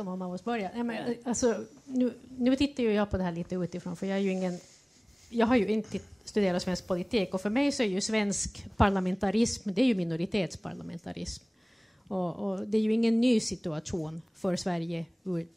Ska någon av oss börja? Nej, men, alltså, nu, nu tittar ju jag på det här lite utifrån, för jag är ju ingen jag har ju inte studerat svensk politik och för mig så är ju svensk parlamentarism det är ju minoritetsparlamentarism. Och, och, det är ju ingen ny situation för Sverige ur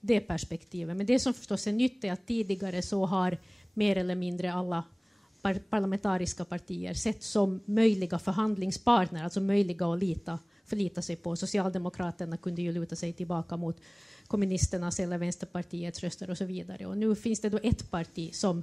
det perspektivet. Men det som förstås är nytt är att tidigare så har mer eller mindre alla par parlamentariska partier sett som möjliga förhandlingspartner, alltså möjliga att lita, förlita sig på. Socialdemokraterna kunde ju luta sig tillbaka mot kommunisternas eller Vänsterpartiets röster och så vidare. Och nu finns det då ett parti som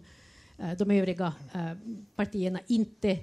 eh, de övriga eh, partierna inte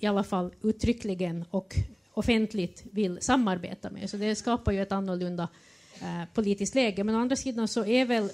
i alla fall uttryckligen och offentligt vill samarbeta med. Så det skapar ju ett annorlunda eh, politiskt läge. Men å andra sidan så är väl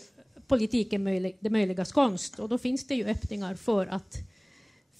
politiken möjlig, det möjligas konst och då finns det ju öppningar för att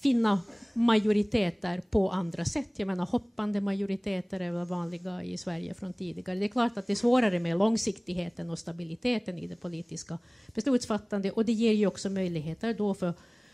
finna majoriteter på andra sätt. Jag menar hoppande majoriteter är väl vanliga i Sverige från tidigare. Det är klart att det är svårare med långsiktigheten och stabiliteten i det politiska beslutsfattandet och det ger ju också möjligheter då för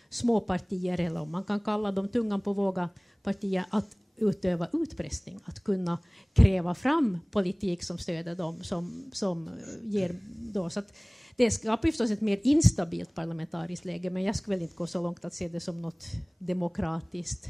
små partier, eller om man kan kalla dem tungan på våga partier, att utöva utpressning, att kunna kräva fram politik som stöder dem som, som ger då. Så att det skapar ju förstås ett mer instabilt parlamentariskt läge, men jag skulle väl inte gå så långt att se det som något demokratiskt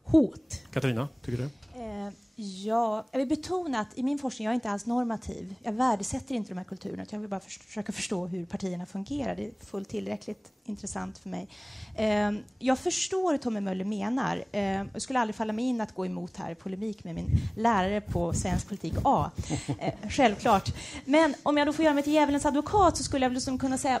hot. Katarina, tycker du? Eh, ja, jag vill betona att i min forskning, jag är inte alls normativ. Jag värdesätter inte de här kulturerna, jag vill bara försöka förstå hur partierna fungerar. Det är fullt tillräckligt intressant för mig. Ehm, jag förstår hur Tommy Möller menar. Ehm, det skulle aldrig falla mig in att gå emot här i polemik med min lärare på svensk politik A. Eh, självklart. Men om jag då får göra mig till djävulens advokat så skulle jag liksom kunna säga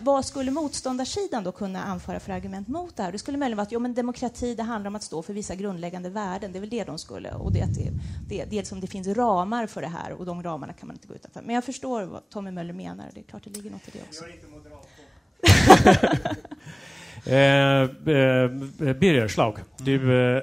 vad skulle motståndarsidan då kunna anföra för argument mot det här? Det skulle möjligen vara att jo, men demokrati det handlar om att stå för vissa grundläggande värden. Det är väl det de skulle. Och det, det, det, dels om det finns ramar för det här och de ramarna kan man inte gå utanför. Men jag förstår vad Tommy Möller menar. Det är klart det ligger något i det också. Eh, eh, Birger Schlaug, du, eh,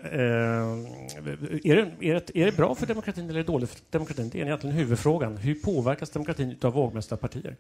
är, det, är, det, är det bra för demokratin eller är det dåligt för demokratin? Det är egentligen huvudfrågan. Hur påverkas demokratin av vågmästarpartier?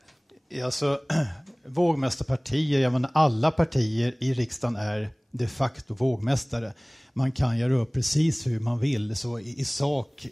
Alltså, vågmästarpartier, jag menar alla partier i riksdagen är de facto vågmästare. Man kan göra upp precis hur man vill, så i, i sak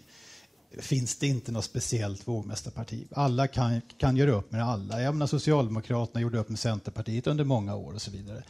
finns det inte något speciellt vågmästarparti. Alla kan, kan göra upp med alla. Jag menar, Socialdemokraterna gjorde upp med Centerpartiet under många år och så vidare.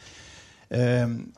Ehm,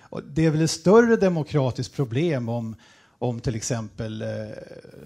och det är väl ett större demokratiskt problem om, om till exempel eh,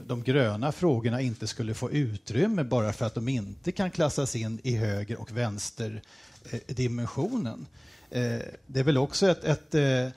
de gröna frågorna inte skulle få utrymme bara för att de inte kan klassas in i höger och vänsterdimensionen. Eh, Eh, det är väl också ett, ett eh,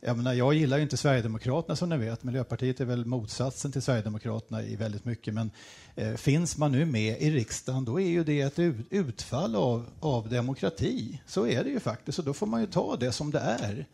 jag, menar, jag gillar ju inte Sverigedemokraterna som ni vet. Miljöpartiet är väl motsatsen till Sverigedemokraterna i väldigt mycket. Men eh, finns man nu med i riksdagen då är ju det ett utfall av, av demokrati. Så är det ju faktiskt. Och då får man ju ta det som det är.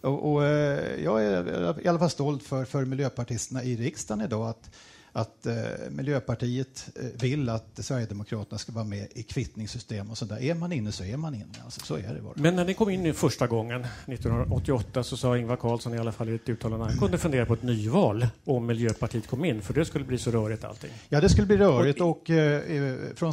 Och, och eh, jag är i alla fall stolt för, för miljöpartisterna i riksdagen idag att att eh, Miljöpartiet eh, vill att Sverigedemokraterna ska vara med i kvittningssystem och sådär. Är man inne så är man inne. Alltså, så är det bara. Men när ni kom in första gången, 1988, så sa Ingvar Carlsson i alla fall i ett uttalande att han kunde fundera på ett nyval om Miljöpartiet kom in, för det skulle bli så rörigt allting. Ja, det skulle bli rörigt och eh, från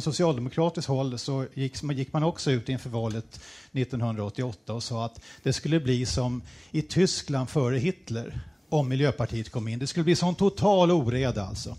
socialdemokratiskt håll så gick, gick man också ut inför valet 1988 och sa att det skulle bli som i Tyskland före Hitler om Miljöpartiet kom in. Det skulle bli sån total oreda alltså.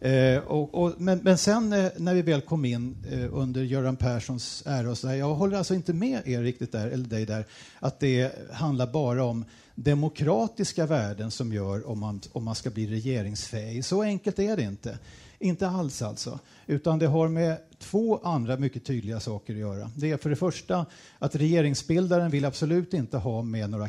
Eh, och, och, men, men sen eh, när vi väl kom in eh, under Göran Perssons ära, och så där, jag håller alltså inte med er riktigt där, eller dig där, att det handlar bara om demokratiska värden som gör om man, om man ska bli regeringsfähig. Så enkelt är det inte. Inte alls alltså. Utan det har med två andra mycket tydliga saker att göra. Det är för det första att regeringsbildaren vill absolut inte ha med några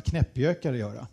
knäppjökar att göra.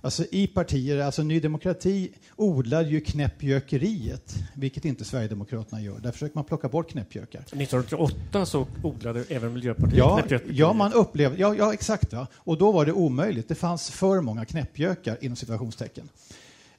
Alltså i partier, alltså Ny Demokrati odlar ju knäppjökeriet, vilket inte Sverigedemokraterna gör. Där försöker man plocka bort knäppjökar. 1988 så odlade även Miljöpartiet ja, Ja, man upplevde, ja, ja, exakt. Va? Och då var det omöjligt. Det fanns för många knäppjökar inom situationstecken.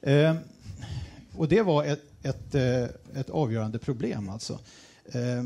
Eh, och det var ett, ett, eh, ett avgörande problem alltså. Eh,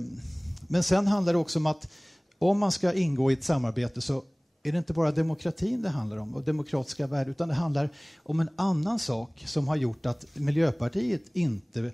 men sen handlar det också om att om man ska ingå i ett samarbete så är det inte bara demokratin det handlar om och demokratiska värden utan det handlar om en annan sak som har gjort att Miljöpartiet inte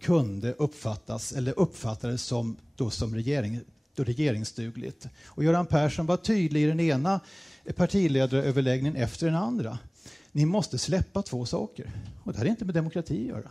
kunde uppfattas eller uppfattades som, då som regering, då regeringsdugligt. Och Göran Persson var tydlig i den ena partiledaröverläggningen efter den andra. Ni måste släppa två saker och det hade inte med demokrati att göra.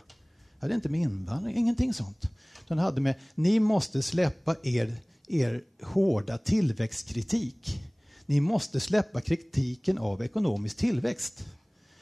Det hade inte med invandring, ingenting sånt. Den hade med, ni måste släppa er, er hårda tillväxtkritik. Ni måste släppa kritiken av ekonomisk tillväxt.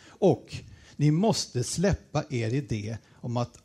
Och ni måste släppa er idé om att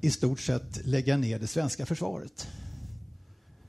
i stort sett lägga ner det svenska försvaret.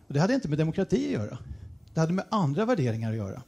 Och det hade inte med demokrati att göra. Det hade med andra värderingar att göra.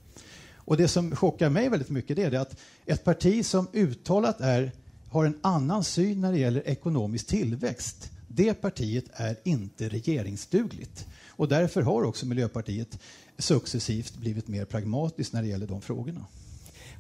Och det som chockar mig väldigt mycket det är det att ett parti som uttalat är, har en annan syn när det gäller ekonomisk tillväxt, det partiet är inte regeringsdugligt. Och därför har också Miljöpartiet successivt blivit mer pragmatiskt när det gäller de frågorna.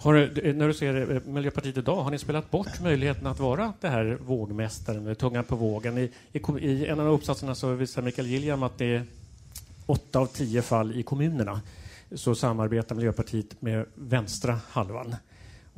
Har, när du ser eh, Miljöpartiet idag, har ni spelat bort möjligheten att vara det här vågmästaren, med tungan på vågen? I, i, I, en av uppsatserna så visar Mikael Gilliam att det är åtta av tio fall i kommunerna så samarbetar Miljöpartiet med vänstra halvan.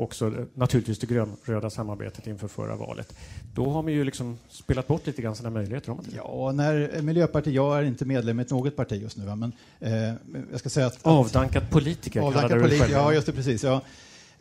Också eh, naturligtvis det grönröda samarbetet inför förra valet. Då har man ju liksom spelat bort lite grann sina möjligheter. Ja, när Miljöpartiet, jag är inte medlem i något parti just nu, men eh, jag ska säga att... Avdankad politiker avdankad politiker, Ja, just det, precis. Ja.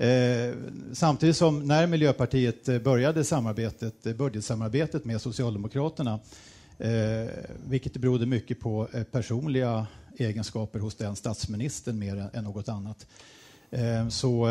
Eh, samtidigt som när Miljöpartiet eh, började samarbetet, eh, budgetsamarbetet med Socialdemokraterna, eh, vilket berodde mycket på eh, personliga egenskaper hos den statsministern mer än något annat, eh, så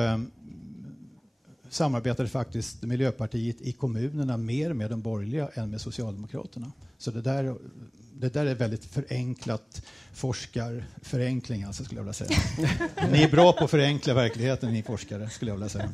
samarbetade faktiskt Miljöpartiet i kommunerna mer med de borgerliga än med Socialdemokraterna. Så det där det där är väldigt förenklat forskarförenkling, alltså, skulle jag vilja säga. ni är bra på att förenkla verkligheten, ni forskare, skulle jag vilja säga.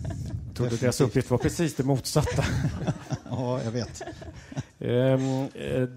Jag trodde deras uppgift var precis det motsatta. ja, jag vet. Um,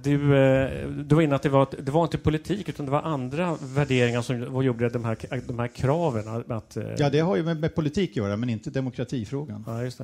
du, uh, du var inne att det var, det var inte politik, utan det var andra värderingar som gjorde de här, de här kraven. Att, uh, ja, det har ju med, med, politik att göra, men inte demokratifrågan. Ja, just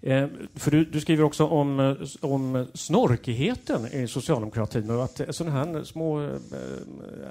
det. Uh, för du, du, skriver också om, om snorkigheten i socialdemokratin och att sådana här små eh,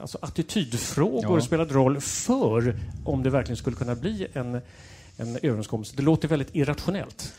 alltså attitydfrågor ja. spelade roll för om det verkligen skulle kunna bli en, en överenskommelse. Det låter väldigt irrationellt.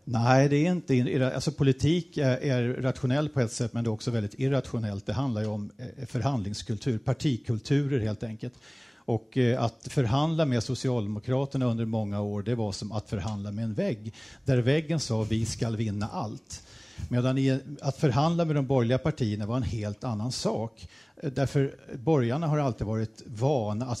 Nej, det är inte alltså politik är, är, rationell på ett sätt, men det är också väldigt irrationellt. Det handlar ju om eh, förhandlingskultur, partikulturer helt enkelt. Och eh, att förhandla med Socialdemokraterna under många år, det var som att förhandla med en vägg. Där väggen sa vi ska vinna allt. Medan att förhandla med de borgerliga partierna var en helt annan sak. Eh, därför borgarna har alltid varit vana att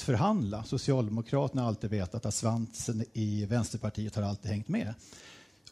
förhandla. Socialdemokraterna har alltid vetat att svansen i Vänsterpartiet har alltid hängt med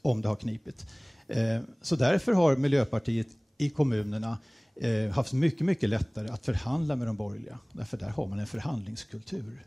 om det har knipit. Eh, så därför har Miljöpartiet i kommunerna eh, haft mycket, mycket lättare att förhandla med de borgerliga. Därför där har man en förhandlingskultur.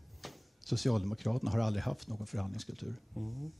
Socialdemokraterna har aldrig haft någon förhandlingskultur. Mm.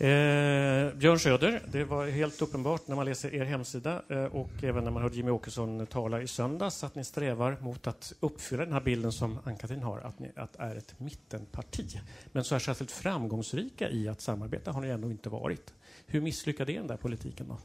Eh, Björn Söder, det var helt uppenbart när man läser er hemsida eh, och även när man hörde Jimmy Åkesson tala i söndags att ni strävar mot att uppfylla den här bilden som Ann-Katrin har, att ni att är ett mittenparti. Men så är särskilt framgångsrika i att samarbeta har ni ändå inte varit. Hur misslyckad är den där politiken då?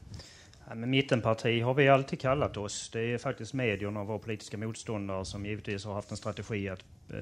Ja, men mittenparti har vi alltid kallat oss. Det är faktiskt medierna och våra politiska motståndare som givetvis har haft en strategi att eh,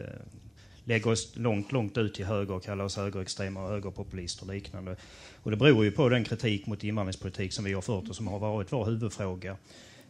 lägga oss långt, långt ut till höger och kalla oss högerextrema och högerpopulister och liknande. Och det beror ju på den kritik mot invandringspolitik som vi har fört och som har varit vår huvudfråga.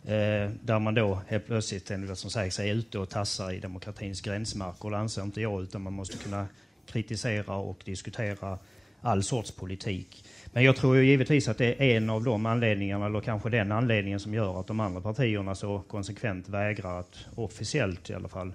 Eh, där man då helt plötsligt, enligt vad som sägs, är ute och tassar i demokratins gränsmark. Och det anser inte jag, utan man måste kunna kritisera och diskutera all sorts politik. Men jag tror ju givetvis att det är en av de anledningarna, eller kanske den anledningen som gör att de andra partierna så konsekvent vägrar att officiellt i alla fall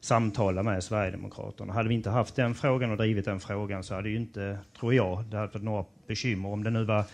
samtala med Sverigedemokraterna. Hade vi inte haft den frågan och drivit den frågan så hade ju inte, tror jag, det hade varit några bekymmer. Om det nu var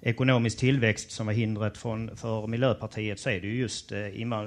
ekonomisk tillväxt som var hindret från, för Miljöpartiet så är det ju just eh,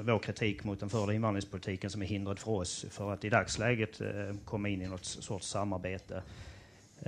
vår kritik mot den förda invandringspolitiken som är hindret för oss för att i dagsläget eh, komma in i något sorts samarbete.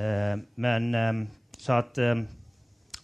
Eh, men ehm, så att ehm,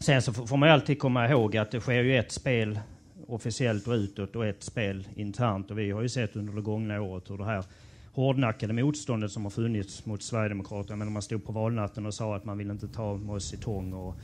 sen så får man ju alltid komma ihåg att det sker ju ett spel officiellt och utåt och ett spel internt. Och vi har ju sett under det gångna året hur det här hårdnackade motståndet som har funnits mot Sverigedemokraterna. Men man stod på valnatten och sa att man vill inte ta med oss i tång och,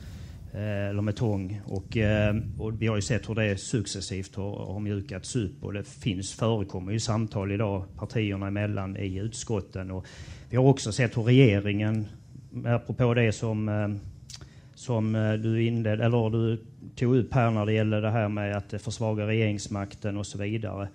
eh, eller med tång. Och, ehm, och, vi har ju sett hur det successivt har, har mjukats upp och det finns, förekommer ju samtal idag partierna emellan i utskotten. Och vi har också sett hur regeringen, apropå det som eh, som eh, du inled, eller du tog upp här när det gäller det här med att eh, försvaga regeringsmakten och så vidare.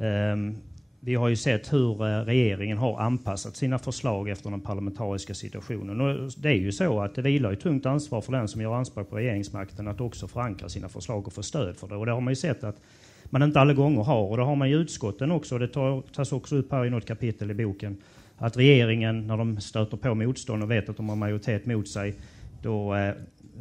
Ehm, vi har ju sett hur regeringen har anpassat sina förslag efter den parlamentariska situationen. Och det är ju så att det vilar ett tungt ansvar för den som gör anspråk på regeringsmakten att också förankra sina förslag och få stöd för det. Och det har man ju sett att man inte alla gånger har. Och det har man i utskotten också. Det tas också upp här i något kapitel i boken. Att regeringen, när de stöter på motstånd och vet att de har majoritet mot sig, då eh,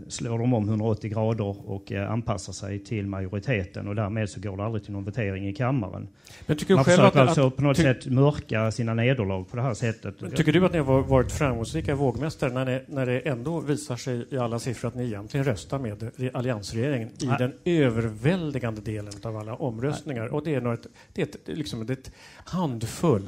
slår de om 180 grader och eh, anpassar sig till majoriteten och därmed så går det aldrig till någon votering i kammaren. Men tycker Man försöker att, alltså på något sätt mörka sina nederlag på det här sättet. Tycker du att ni har varit framgångsrika vågmästare när, ni, när det ändå visar sig i alla siffror att ni egentligen röstar med alliansregeringen i Nej. den överväldigande delen av alla omröstningar? Och det är, något, det är ett, liksom ett handfull,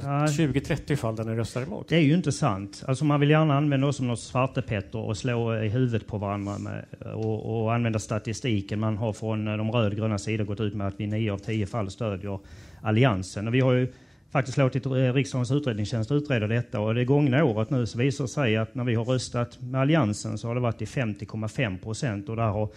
20-30 fall där ni röstar emot. Det är ju inte sant. Alltså man vill gärna använda oss som något svartepetter och slå i huvudet på varandra med, och, och, använda statistiken. Man har från eh, de rödgröna sidor gått ut med att vi i nio av tio fall stödjer Alliansen. Och vi har ju faktiskt låtit eh, riksdagens utredningstjänst utreda detta och det gångna året nu så visar det sig att när vi har röstat med Alliansen så har det varit i 50,5 procent och där har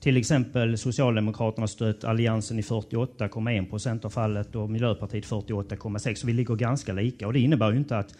till exempel Socialdemokraterna stött Alliansen i 48,1 procent av fallet och Miljöpartiet 48,6. Så vi ligger ganska lika och det innebär ju inte att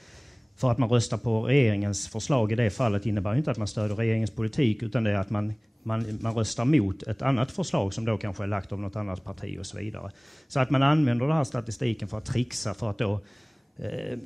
för att man röstar på regeringens förslag i det fallet innebär inte att man stöder regeringens politik utan det är att man, man, man röstar mot ett annat förslag som då kanske är lagt av något annat parti och så vidare. Så att man använder den här statistiken för att trixa för att då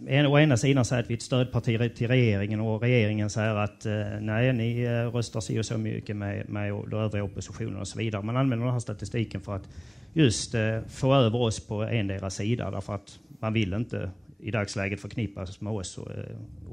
eh, å ena sidan säga att vi är ett stödparti till regeringen och regeringen säger att eh, nej, ni eh, röstar si och så mycket med, med den övriga oppositionen och så vidare. Man använder den här statistiken för att just eh, få över oss på endera sida därför att man vill inte i dagsläget förknippas med oss eh,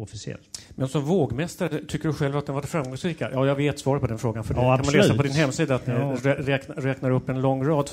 officiellt. Men som vågmästare, tycker du själv att den varit framgångsrika? Ja, jag vet svaret på den frågan. För det ja, kan man läsa på din hemsida att ni ja. räknar, räknar, upp en lång rad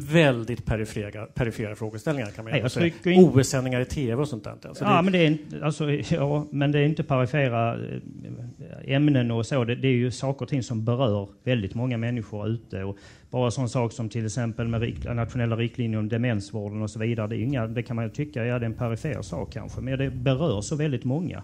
väldigt perifera, perifera frågeställningar. Kan man Nej, säga. In... OS-sändningar i tv och sånt där. Alltså ja, det... Men det är, alltså, ja, men det är inte perifera eh, ämnen och så. Det, det, är ju saker och ting som berör väldigt många människor ute. Och bara sån sak som till exempel med rik, nationella riktlinjer om demensvården och så vidare. Det, är inga, det kan man ju tycka, ja det är en perifer sak kanske, men det berör så väldigt många.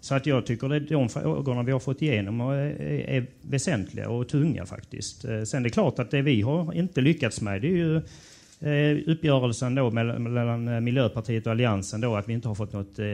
Så att jag tycker att de frågorna vi har fått igenom är, är väsentliga och tunga faktiskt. Eh, sen är det klart att det vi har inte lyckats med det är ju eh, uppgörelsen då mellan eh, Miljöpartiet och Alliansen då att vi inte har fått något, eh,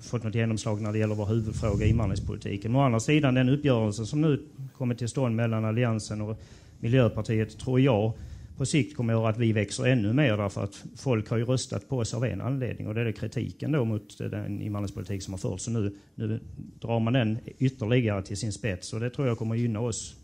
fått något genomslag när det gäller vår huvudfråga invandringspolitiken. Å andra sidan den uppgörelsen som nu kommit till stånd mellan Alliansen och Miljöpartiet tror jag på sikt kommer att göra att vi växer ännu mer därför att folk har ju röstat på oss av en anledning och det är kritiken då mot den invandringspolitik som har förts. Så nu, nu drar man den ytterligare till sin spets och det tror jag kommer att gynna oss.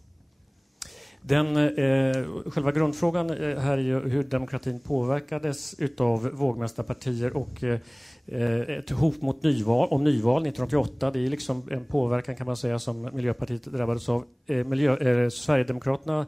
Den, eh, själva grundfrågan eh, här är ju hur demokratin påverkades utav vågmästarpartier och Eh, Eh, ett hot mot nyval, om nyval 1988. Det är liksom en påverkan kan man säga som Miljöpartiet drabbades av. Eh, miljö, eh, Sverigedemokraterna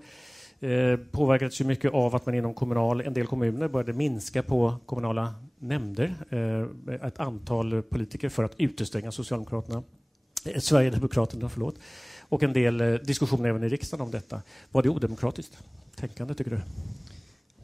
eh, påverkades ju mycket av att man inom kommunal, en del kommuner började minska på kommunala nämnder. Eh, ett antal politiker för att utestänga Socialdemokraterna, eh, Sverigedemokraterna, förlåt. Och en del eh, diskussioner även i riksdagen om detta. Var det odemokratiskt tänkande, tycker du?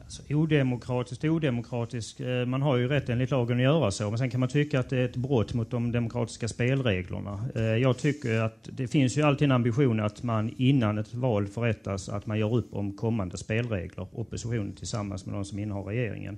Alltså, odemokratiskt, odemokratiskt. Eh, man har ju rätt enligt lagen att göra så, men sen kan man tycka att det är ett brott mot de demokratiska spelreglerna. Eh, jag tycker att det finns ju alltid en ambition att man innan ett val förrättas, att man gör upp om kommande spelregler, oppositionen tillsammans med de som innehar regeringen.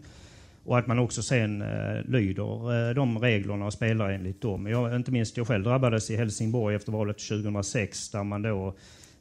Och att man också sen eh, lyder eh, de reglerna och spelar enligt dem. Jag, inte minst jag själv drabbades i Helsingborg efter valet 2006 där man då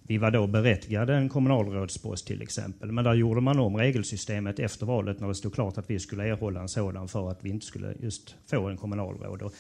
vi var då berättigade en kommunalrådspost till exempel. Men där gjorde man om regelsystemet efter valet när det stod klart att vi skulle erhålla en sådan för att vi inte skulle just få en kommunalråd. Och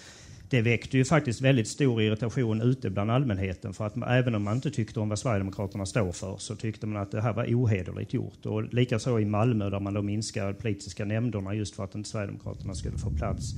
det väckte ju faktiskt väldigt stor irritation ute bland allmänheten för att även om man inte tyckte om vad Sverigedemokraterna står för så tyckte man att det här var ohederligt gjort. Och likaså i Malmö där man då minskade politiska nämnderna just för att inte Sverigedemokraterna skulle få plats.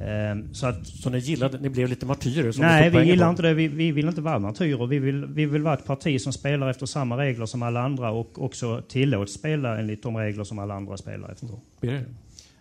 Ehm, så, att, så ni gillade, ni blev lite martyrer? nej, vi gillar inte det. Vi, vi, vill inte vara martyrer. Vi vill, vi vill vara ett parti som spelar efter samma regler som alla andra och också tillåts spela enligt de regler som alla andra spelar efter. Mm.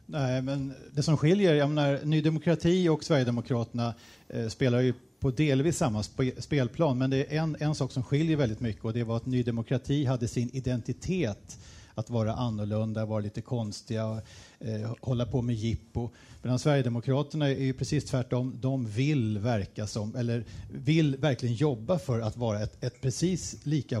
Nej, men det som skiljer, jag menar, Ny Demokrati och Sverigedemokraterna eh, spelar ju på delvis samma spelplan, men det är en, en sak som skiljer väldigt mycket och det var att Ny Demokrati hade sin identitet att vara annorlunda, vara lite konstiga, eh, hålla på med jippo. Medan Sverigedemokraterna är ju precis tvärtom. De vill verka som, eller vill verkligen jobba för att vara ett, ett precis lika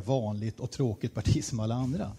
vanligt och tråkigt parti som alla andra.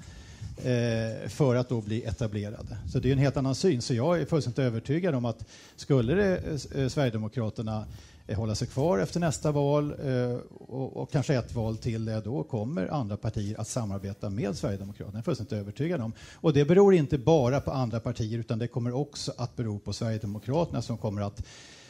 Eh, för att då bli etablerade. Så det är en helt annan syn. Så jag är fullständigt övertygad om att skulle det, eh, Sverigedemokraterna Eh, hålla sig kvar efter nästa val eh, och, och, kanske ett val till, eh, då kommer andra partier att samarbeta med Sverigedemokraterna. Jag är fullständigt övertygad om. Och det beror inte bara på andra partier utan det kommer också att bero på Sverigedemokraterna som kommer att,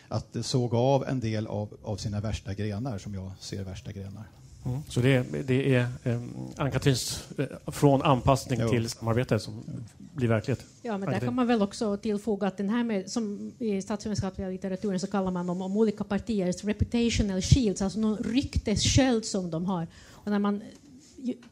att såga av en del av, av sina värsta grenar, som jag ser värsta grenar. Mm. Så det är, det är eh, Ann-Katrins eh, från anpassning jo. till samarbete som blir verklighet? Ja, men där kan man väl också tillfoga att den här med, som i statsvetenskapliga litteraturen så kallar man dem om olika partiers reputational shields, alltså någon ryktessköld som de har. Och när man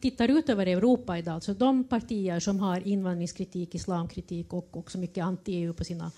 tittar ut över Europa idag, så de partier som har invandringskritik, islamkritik och också mycket anti-EU på sina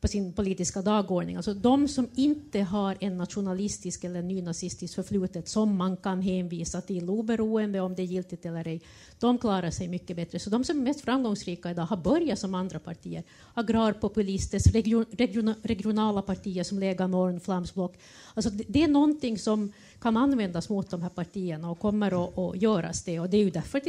på sin politiska dagordning. Alltså de som inte har en nationalistisk eller nynazistisk förflutet som man kan hänvisa till oberoende om det är giltigt eller ej, de klarar sig mycket bättre. Så de som är mest framgångsrika idag har börjat som andra partier. Agrarpopulister, region, region, regionala partier som Lega Nord, Flamsblock. Alltså det, det är någonting som kan användas mot de här partierna och kommer att, att göras det. Och det är ju därför till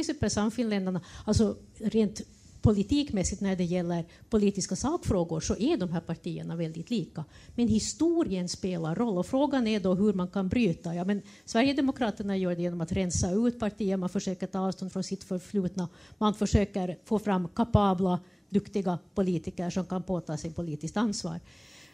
exempel Sannfinländarna, alltså rent politikmässigt när det gäller politiska sakfrågor så är de här partierna väldigt lika. Men historien spelar roll och frågan är då hur man kan bryta. Ja, men Sverigedemokraterna gör det genom att rensa ut partier, man försöker ta avstånd från sitt förflutna, man försöker få fram kapabla, duktiga politiker som kan påta sig politiskt ansvar.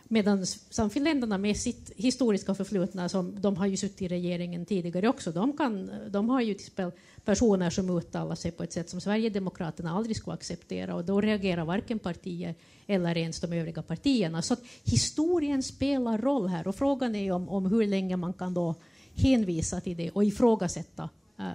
Medan Sannfinländarna med sitt historiska förflutna, som de har ju suttit i regeringen tidigare också, de, kan, de har ju till exempel personer som uttalar sig på ett sätt som Sverigedemokraterna aldrig skulle acceptera och då reagerar varken partier eller ens de övriga partierna. Så historien spelar roll här och frågan är om, om hur länge man kan då hänvisa till det och ifrågasätta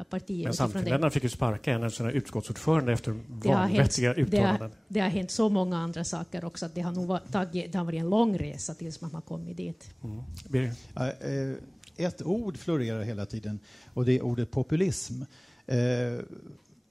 partier. Men Sannfinländarna fick ju sparka en av sina utskottsordförande efter vanvettiga uttalanden. Det har, det har hänt så många andra saker också att det har, nog varit, det har varit en lång resa tills man har kommit dit. Mm. Eh, ett ord florerar hela tiden och det är ordet populism. Eh,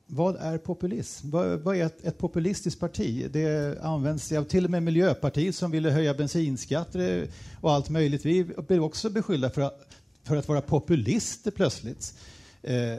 vad är populism? Vad, vad är ett, ett, populistiskt parti? Det används av till och med Miljöpartiet som ville höja bensinskatter och allt möjligt. Vi blir också beskyllda för att, för att vara populister plötsligt. Eh,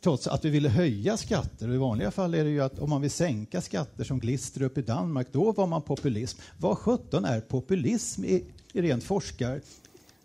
trots att vi ville höja skatter. Och I vanliga fall är det ju att om man vill sänka skatter som Glistrup i Danmark, då var man populism. Vad sjutton är populism i, i rent forskar,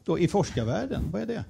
då, i forskarvärlden? Vad är det?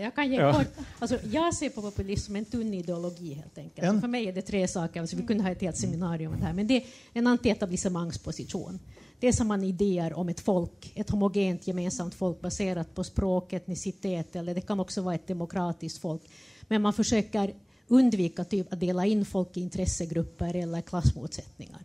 Jag, kan ge ja. kort. Alltså, jag ser på populism som en tunn ideologi helt enkelt. En? För mig är det tre saker. Alltså, vi kunde ha ett helt seminarium om det här. Men det är en antietablissemangsposition. Det är som man idéer om ett folk, ett homogent gemensamt folk baserat på språk, etnicitet eller det kan också vara ett demokratiskt folk men man försöker undvika typ att dela in folk i intressegrupper eller klassmotsättningar.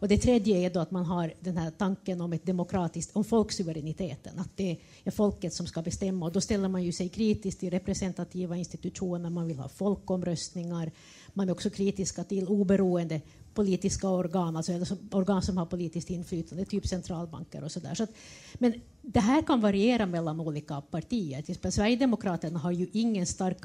Och det tredje är då att man har den här tanken om ett demokratiskt, om folksuveräniteten, att det är folket som ska bestämma. Och då ställer man ju sig kritiskt till representativa institutioner, man vill ha folkomröstningar, man är också kritiska till oberoende politiska organ, alltså eller organ som har politiskt inflytande, typ centralbanker och sådär. Så men det här kan variera mellan olika partier. Till exempel Sverigedemokraterna har ju ingen stark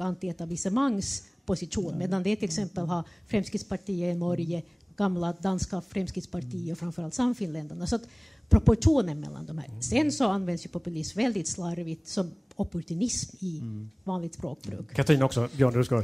antietablissemangsposition, medan det till exempel har Fremskrittspartiet i Norge, gamla danska Fremskrittspartiet och framförallt Sannfinländarna. Så att proportionen mellan de här. Sen så används ju populism väldigt slarvigt som opportunism i mm. vanligt språkbruk. Katarina också. Björn, du ska...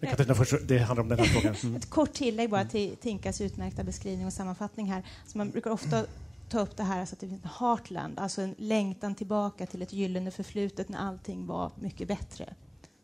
Katarina först, det handlar om den här frågan. Mm. Ett kort tillägg bara till Tinkas utmärkta beskrivning och sammanfattning här. Så man brukar ofta ta upp det här alltså att det finns en heartland, alltså en längtan tillbaka till ett gyllene förflutet när allting var mycket bättre.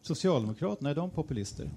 Socialdemokraterna, är de populister?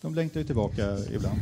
De längtar ju tillbaka ibland.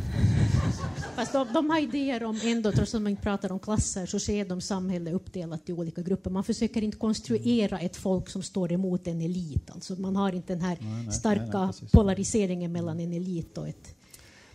Fast de, de har idéer om ändå, trots att man pratar om klasser, så ser de samhället uppdelat i olika grupper. Man försöker inte konstruera ett folk som står emot en elit. Alltså man har inte den här nej, nej, starka nej, polariseringen mellan en elit och ett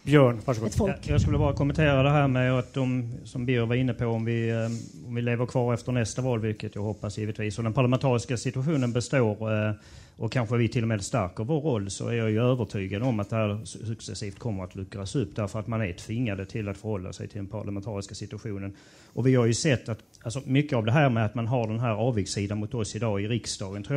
Björn, varsågod. Jag, jag skulle bara kommentera det här med att de, som Birger var inne på, om vi, eh, om vi lever kvar efter nästa val, vilket jag hoppas givetvis, och den parlamentariska situationen består eh, och kanske vi till och med stärker vår roll, så är jag ju övertygad om att det här successivt kommer att luckras upp därför att man är tvingade till att förhålla sig till den parlamentariska situationen. Och vi har ju sett att alltså, mycket av det här med att man har den här avigsidan mot oss idag i riksdagen tror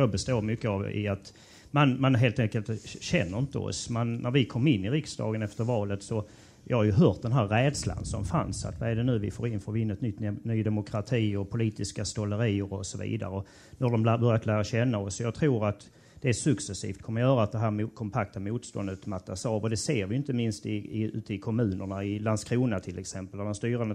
jag består mycket av i att man, man helt enkelt känner inte oss. Man, när vi kom in i riksdagen efter valet så jag har ju hört den här rädslan som fanns att vad är det nu vi får in? Får vi in ett nytt Ny Demokrati och politiska stollerier och så vidare? Och nu har de börjat lära känna oss. Jag tror att det successivt kommer göra att det här kompakta motståndet mattas av. Och det ser vi inte minst i, i, ute i kommunerna, i Landskrona till exempel, där den styrande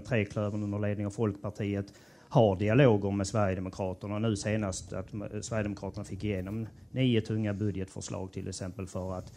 treklövern under ledning av Folkpartiet har dialoger med Sverigedemokraterna. Nu senast att Sverigedemokraterna fick igenom nio tunga budgetförslag till exempel för att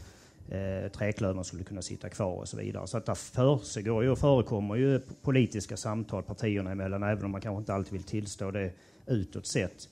eh, träklövern skulle kunna sitta kvar och så vidare. Så att det försiggår ju och förekommer ju politiska samtal partierna emellan, även om man kanske inte alltid vill tillstå det utåt sett.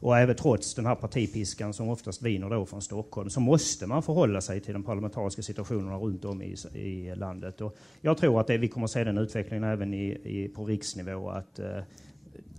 Och även trots den här partipiskan som oftast viner då från Stockholm så måste man förhålla sig till den parlamentariska situationen runt om i, i landet. Och jag tror att det, vi kommer att se den utvecklingen även i, i på riksnivå att eh,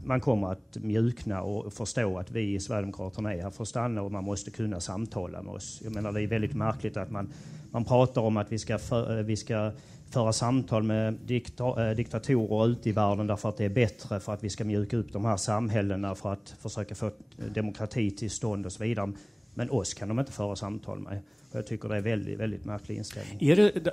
man kommer att mjukna och förstå att vi i Sverigedemokraterna är här för att stanna och man måste kunna samtala med oss. Jag menar det är väldigt märkligt att man, man pratar om att vi ska, för, eh, vi ska föra samtal med dikta, eh, diktatorer ute i världen därför att det är bättre för att vi ska mjuka upp de här samhällena för att försöka få demokrati till stånd och så vidare. Men oss kan de inte föra samtal med. Jag tycker det är väldigt, väldigt märklig inställning. Är det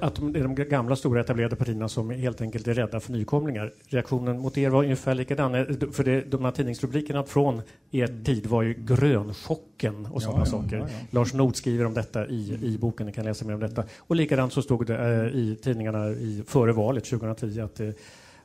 att de, är de gamla stora etablerade partierna som helt enkelt är rädda för nykomlingar? Reaktionen mot er var ungefär likadan. Eh, för det, de här tidningsrubrikerna från er mm. tid var ju grönchocken och sådana ja, saker. Ja, ja, Lars Nord skriver om detta i, i boken, ni kan läsa mer om detta. Och likadant så stod det eh, i tidningarna i, före valet 2010 att eh,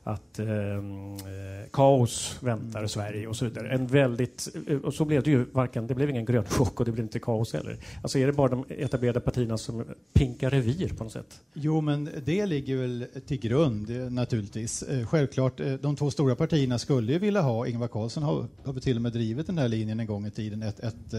att ehm, eh, kaos väntar Sverige och så vidare. En väldigt, eh, och så blev det ju varken, det blev ingen grön chock och det blev inte kaos heller. Alltså är det bara de etablerade partierna som pinkar revir på något sätt? Jo, men det ligger väl till grund eh, naturligtvis. Självklart, de två stora partierna skulle ju vilja ha, Ingvar Carlsson har, har till och med drivit den här linjen en gång i tiden, ett, ett,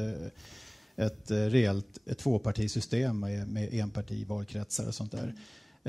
ett reellt ett tvåpartisystem med, med enpartivalkretsar och sånt där.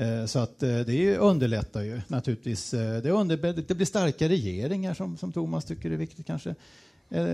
Eh, så att eh, det underlättar ju naturligtvis. Eh, det, under, det blir starka regeringar som, som Thomas tycker är viktigt kanske.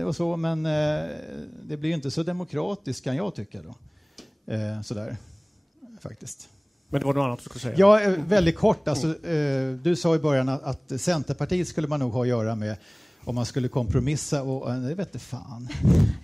Och så, men det blir inte så demokratiskt kan jag tycka då. Sådär, faktiskt. Men det var något annat du skulle säga? Ja, väldigt kort. Alltså, du sa i början att Centerpartiet skulle man nog ha att göra med om man skulle kompromissa och det vet inte fan.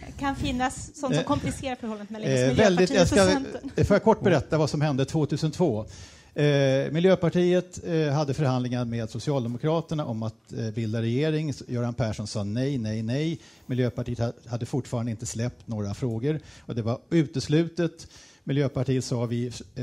Det kan finnas sånt som komplicerar förhållandet mellan eh, Miljöpartiet väldigt, och Centern. Får jag kort berätta vad som hände 2002? Eh, Miljöpartiet eh, hade förhandlingar med Socialdemokraterna om att eh, bilda regering. Göran Persson sa nej, nej, nej. Miljöpartiet ha, hade fortfarande inte släppt några frågor och det var uteslutet. Miljöpartiet sa vi eh,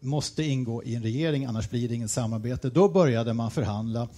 måste ingå i en regering, annars blir det inget samarbete. Då började man förhandla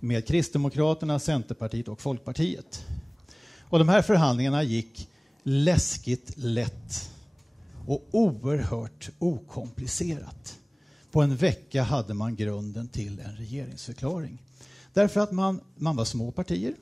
med Kristdemokraterna, Centerpartiet och Folkpartiet. Och de här förhandlingarna gick läskigt lätt och oerhört okomplicerat. På en vecka hade man grunden till en regeringsförklaring. Därför att man, man var små partier.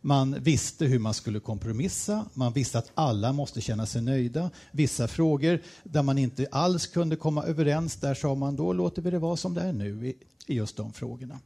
Man visste hur man skulle kompromissa. Man visste att alla måste känna sig nöjda. Vissa frågor där man inte alls kunde komma överens, där sa man då låter vi det vara som det är nu i, i just de frågorna.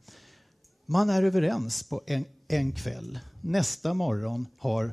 Man är överens på en, en kväll. Nästa morgon har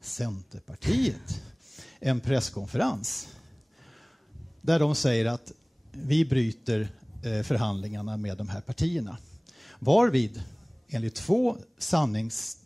Centerpartiet en presskonferens där de säger att vi bryter eh, förhandlingarna med de här partierna. Varvid, enligt två sannings,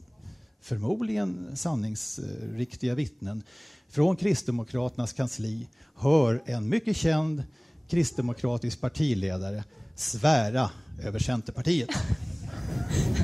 förmodligen sanningsriktiga vittnen från Kristdemokraternas kansli hör en mycket känd kristdemokratisk partiledare svära över Centerpartiet.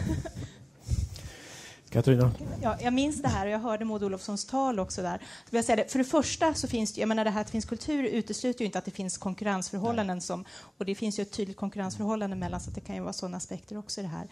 Katarina? Ja, jag minns det här och jag hörde Maud Olofssons tal också där. Jag säga det, för det första så finns det, jag menar det här att det finns kultur utesluter ju inte att det finns konkurrensförhållanden som, och det finns ju ett tydligt konkurrensförhållande mellan så det kan ju vara sådana aspekter också i det här.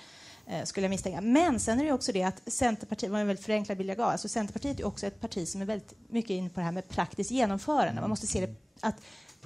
Eh, skulle jag misstänka. Men sen är det också det att Centerpartiet, var en väldigt förenklad bild jag gav, alltså Centerpartiet är också ett parti som är väldigt mycket inne på det här med praktiskt genomförande. Man måste se det att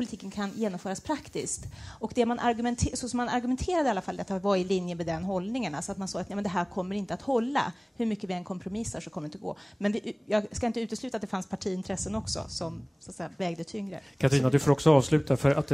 politiken kan genomföras praktiskt. Och det man argumenter, så som man argumenterade i alla fall, detta var i linje med den hållningen, alltså att man sa att ja, men det här kommer inte att hålla. Hur mycket vi än kompromissar så kommer det inte gå. Men vi, jag ska inte utesluta att det fanns partiintressen också som så att säga, vägde tyngre. Katarina, du får också avsluta för att,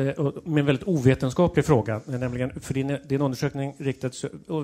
med en väldigt ovetenskaplig fråga, nämligen för din, din undersökning riktad,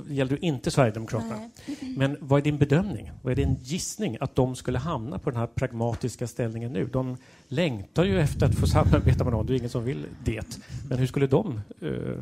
gällde inte Sverigedemokraterna. Nej. Men vad är din bedömning? Vad är din gissning att de skulle hamna på den här pragmatiska ställningen nu? De längtar ju efter att få samarbeta med någon, det är ingen som vill det. Men hur skulle de Eh,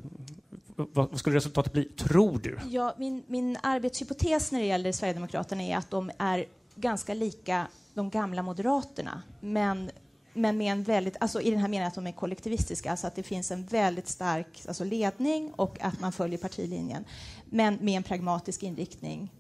vad skulle resultatet bli, tror du? Ja, min, min arbetshypotes när det gäller Sverigedemokraterna är att de är ganska lika de gamla Moderaterna, men men med en väldigt, alltså i den här meningen att de är kollektivistiska, alltså att det finns en väldigt stark alltså ledning och att man följer partilinjen, men med en pragmatisk inriktning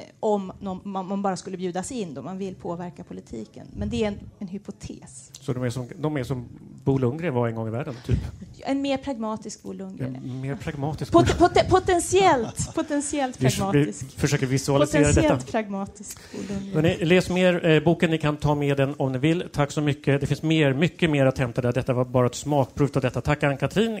om någon, man, bara skulle bjudas in då man vill påverka politiken. Men det är en, en hypotes. Så de är, som, de är som Bo Lundgren var en gång i världen? Typ. En mer pragmatisk Bo Lundgren. En mer pragmatisk Pot, pot, potentiellt, potentiellt pragmatisk. Vi försöker visualisera potentiellt detta. pragmatisk Bo Lundgren. Hörrni, läs mer eh, boken, ni kan ta med den om ni vill. Tack så mycket. Det finns mer, mycket mer att hämta där. Detta var bara ett smakprov av detta. Tack Ann-Katrin,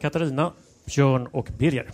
Katarina, Björn och Birger.